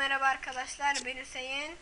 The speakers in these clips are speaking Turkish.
merhaba arkadaşlar. Ben Hüseyin.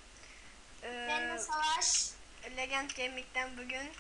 Ee, Ben de Savaş. Legend Gaming'den bugün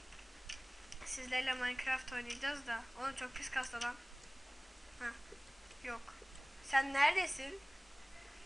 sizlerle Minecraft oynayacağız da. Onu çok pis kastı lan. Heh, Yok. Sen neredesin?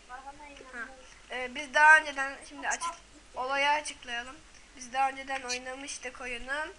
İnanıyorum. Ee, biz daha önceden şimdi açık olayı açıklayalım. Biz daha önceden oynamıştık oyunu.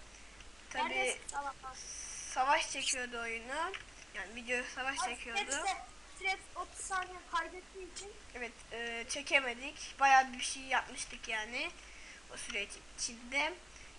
Tabi Savaş? çekiyordu oyunu. Yani video savaş çekiyordu. Hepsi Fred 30 saniye kaybettiği için Evet e, çekemedik. Bayağı bir şey yapmıştık yani o süreç içinde.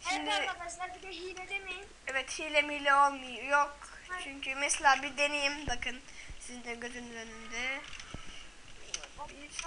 Şimdi Evet arkadaşlar bir de hile demeyin. evet hile mile olmuyor yok. Çünkü mesela bir deneyim bakın sizin de gözünün önünde.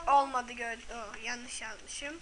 Olmadı gördü. Oh, yanlış yazmışım.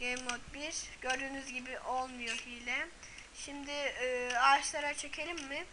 Game mode 1. Gördüğünüz gibi olmuyor hile. Şimdi e, ağaçlara çekelim mi?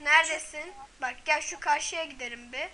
Neredesin? Bak gel şu karşıya gidelim bir.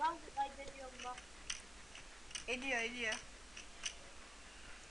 Ben de kaybediyorum bak. Ediyor ediyor.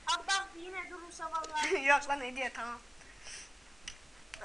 Abi bak yine durursa vallahi. Yok lan ediyor tamam.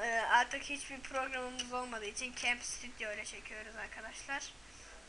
Ee, artık hiçbir programımız olmadığı için Camp Studio ile çekiyoruz arkadaşlar.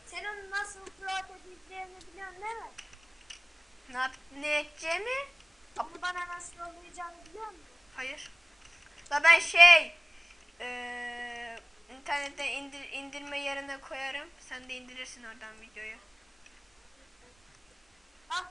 Sen onu nasıl float edeceğini biliyorsun değil mi? Ne yap ne edeceğimi? Onu bana nasıl yollayacağını biliyor musun? Hayır. La ben şey internette indir, indirme yerine koyarım. Sen de indirirsin oradan videoyu.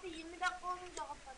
Bir 20 dakika olunca kapat.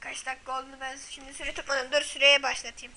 Kaç dakika oldu ben şimdi süre tutmadım. Dur süreye başlatayım.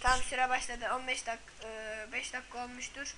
Tamam süre başladı. 15 dakika 5 dakika olmuştur.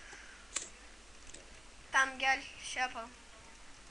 Tamam gel şey yapalım.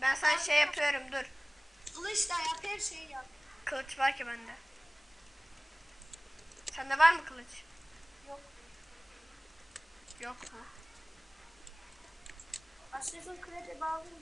Ben sana şey yapıyorum dur. Kılıç da yap her şeyi yap. Kılıç var ki bende. Sende var mı kılıç? Yok. Mu? Aşırı kredi bağlayayım mı?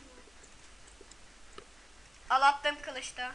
Al attım kılıçta.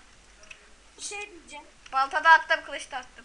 Bir şey diyeceğim. Baltada attım kılıçta attım.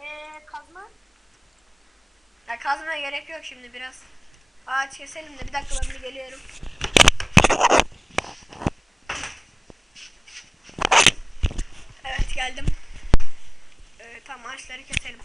Eee kazma. Ya kazmaya gerek yok şimdi biraz. Ağaç keselim de bir dakika ben bir geliyorum. Evet geldim. Ee, tamam ağaçları keselim.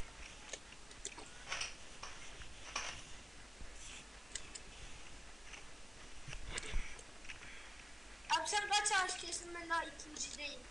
Sen kaç ağaç kestin ben daha ikincideyim.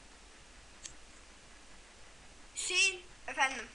Hüseyin Efendim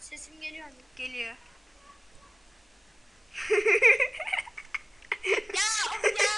sesim geliyor mu? geliyor. ya of ya.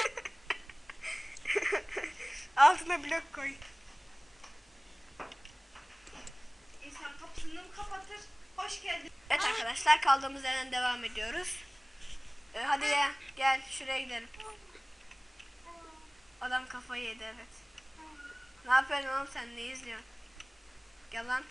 Altına blok koy. İnsan kapısını mı kapatır? Hoş geldin. Evet arkadaşlar kaldığımız yerden devam ediyoruz. Ee, hadi ya gel şuraya gidelim. Adam kafayı yedi evet. Ne yapıyorsun oğlum sen ne izliyorsun? Gel lan.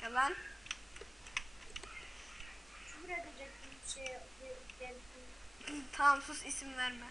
Gel lan. Küfür edecektim bir şey. Geldim. tamam sus isim verme.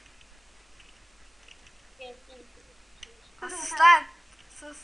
Geldim. Ha, sus lan. Sus.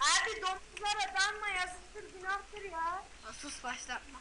Abi domuzlara dalma yazıktır günahtır ya. Sus başlatma.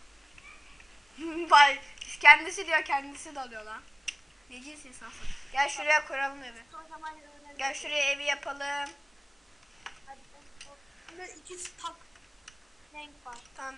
Vay kendisi diyor kendisi dalıyor lan. Ne cins insansın. Gel şuraya kuralım evi. Gel şuraya evi yapalım. Hadi. Şimdi ikisi tak. Renk var. Tamam.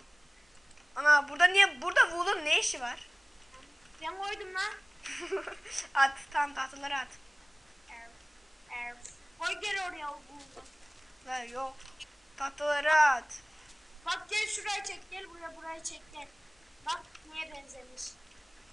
Ana burada niye burada Wool'un ne işi var? Ben koydum lan. at tam tahtaları at. Koy gel oraya buldu. Ver yok. Tahtaları at. Bak gel şuraya çek gel buraya buraya çek gel. Bak niye benzemiş.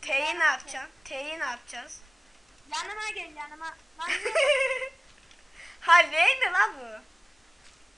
T'yi ne yapacaksın? T'yi ne yapacağız? Yanıma gel yanıma. Lan ha L ne lan bu?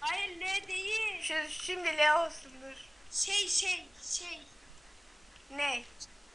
Hayır L değil. Şu, şimdi L olsun dur. Şey şey şey. Ne?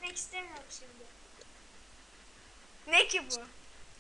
Demek istemiyorum şimdi. Ne ki bu?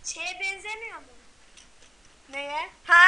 Şeye benzemiyor mu? Neye? Ha?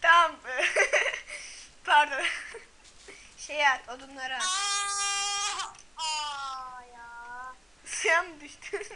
tamam. Pardon. Şey at, odunları at. Aa, aa ya. Suya mı düştün?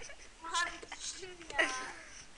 Abi düştüm ya.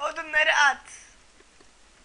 odunları at.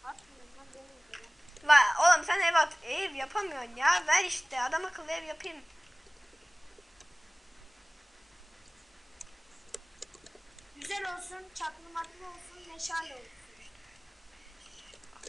Atmıyorum lan benim. La oğlum sen ev at. Ev yapamıyorsun ya. Ver işte. Adam akıllı ev yapayım. Güzel olsun, çatlı matlı olsun, meşale olsun.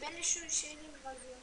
Ben de şu şeyleri kazıyorum.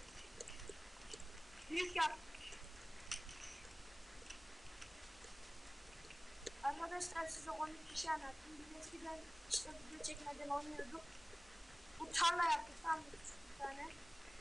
Büyük yap. Arkadaşlar size komik bir şey anlattım. Biz eskiden işte video çekmeden oynuyorduk. Bu tarla yaptık tam bir tane.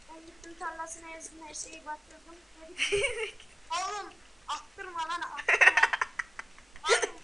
Ben gittim tarlasına ezdim her şeyi batırdım. Oğlum attırma lan attırma. Oğlum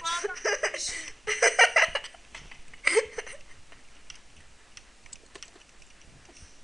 bu adam işi-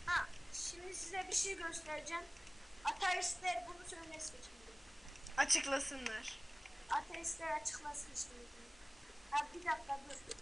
Ha, şimdi size bir şey göstereceğim. Ateistler bunu söylesin şimdi. Açıklasınlar. Ateistler açıklasın şimdi. Ha bir dakika dur.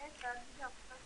Evet abi bir dakika.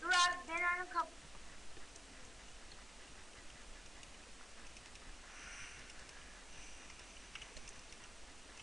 Dur abi ben onu kap...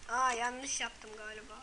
Aa yanlış yaptım galiba.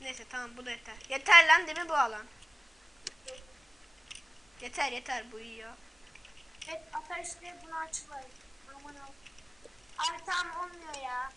Neyse tamam bu da yeter. Yeter lan değil mi bu alan? Yeter yeter bu iyi ya. Evet ateistler bunu açıklayın. Aman al. Abi tamam olmuyor ya.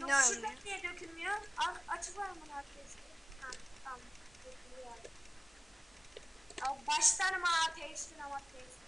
Yok Ne şurada olmuyor? niye dökülmüyor? Al, açıklar bunu ateistler. Ha tamam. Dökülüyor abi. Baştan mı ateistin ama ateistin.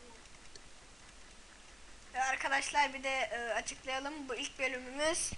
Ve arkadaşlar bir de e, açıklayalım. Bu ilk bölümümüz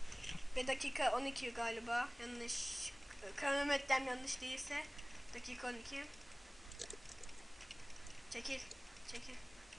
ve dakika 12 galiba. Yanlış. e, Kronometrem yanlış değilse. Dakika 12. Çekil. Çekil.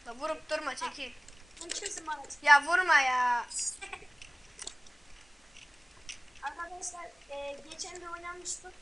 La vurup durma çekil. Bunu kimsin bana çık- Ya vurma ya. Arkadaşlar e, geçen de oynamıştık.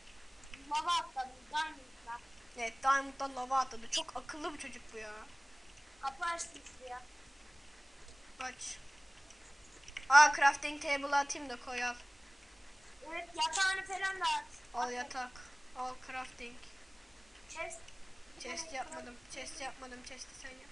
Lava atladım. Diamond'la. Evet Diamond'da lava atladı. Çok akıllı bir çocuk bu ya. Kapı açtım şuraya. Aç. Aa crafting table atayım da koy al. Evet yatağını falan da at. Al yatak. Al crafting. Chest. Chest yapmadım. Chest yapmadım. Chest'i sen yap.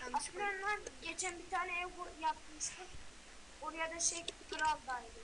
Yanlış. Hatırlıyorum lan geçen bir tane ev yapmıştık. Oraya da şey kraldaydı.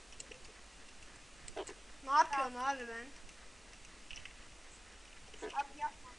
Ne yapıyorsun abi ben? Abi yapma.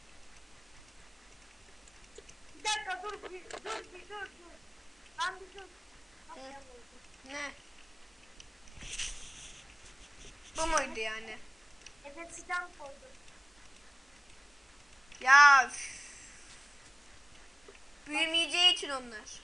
Bir dakika dur bir dur bir dur dur. Lan bir dur. Bak, Hı. Ne? Bu muydu yani? Evet fidan koydum. Ya üf. Büyümeyeceği için onlar.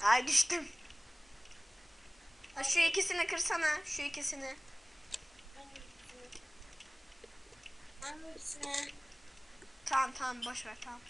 Ay düştüm. Ha, şu ikisini kırsana. Şu ikisini. Hangisini? Tamam tamam boş ver tamam.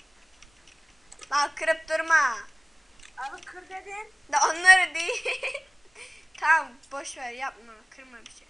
Lan kırıp durma. Abi kır dedin. Da onları değil. tamam boş ver yapma. Kırma bir şey.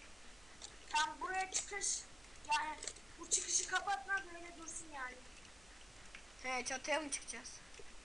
Tam buraya çıkış. Yani bu çıkışı kapatma böyle dursun yani. He çatıya mı çıkacağız?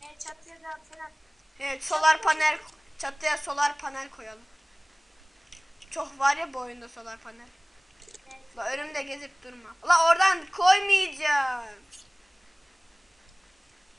E, çatıya da falan. Evet solar panel çatıya solar panel koyalım. Çok var ya bu oyunda solar panel. E, La önümde gezip durma. La oradan koymayacağım.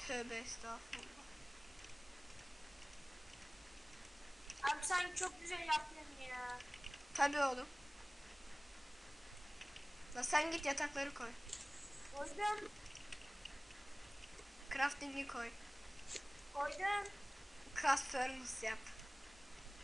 Tövbe estağfurullah. Abi sen çok güzel yaptın ya. Tabii oğlum. La sen git yatakları koy. Koydum. Crafting'i koy. Koydum. Cast furnace yap.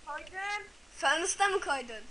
Koydum. Furnace'da mı koydun?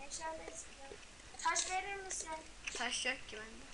Meşale istiyorum. Taş verir misin? Taş yok ki bende.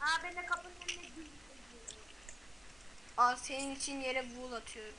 Aa ben de kapının önüne gül koyuyorum. Al senin için yere wool atıyorum.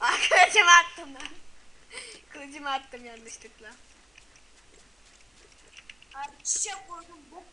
Arkadaşıma attım ben. Kılıcımı attım yanlışlıkla. Abi çiçek koydum bok.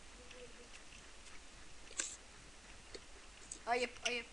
Ayıp ayıp.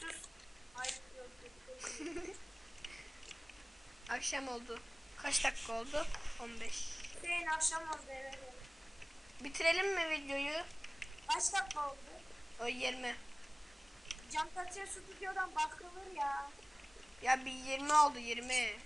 Sus. Akşam oldu. Kaç dakika oldu? 15. Hüseyin akşam oldu eve gel. Bitirelim mi videoyu? Kaç dakika oldu? O 20. Cam tatıya stüdyodan bakılır ya. Ya bir 20 oldu 20.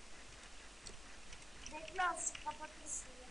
Bekle azıcık kapatırsın ya.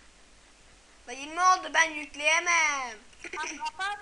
La 20 oldu ben yükleyemem. Abi kapat.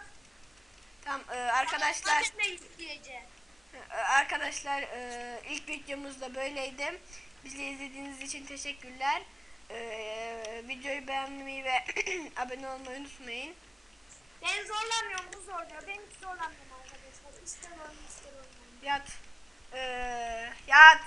Tamam e, arkadaşlar de yükleyeceğim. e, arkadaşlar e, ilk videomuz da böyleydi. Bizi izlediğiniz için teşekkürler. E, videoyu beğenmeyi ve abone olmayı unutmayın. Ben zorlanmıyorum bu zorluyor. Ben hiç zorlanmıyorum arkadaşlar. İster oyun ister oyun. Yat. Ee, yat.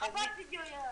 Kapat videoyu.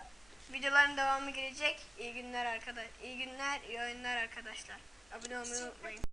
Videoların devamı gelecek. İyi günler arkadaş. İyi günler, iyi oyunlar arkadaşlar. Abone olmayı unutmayın.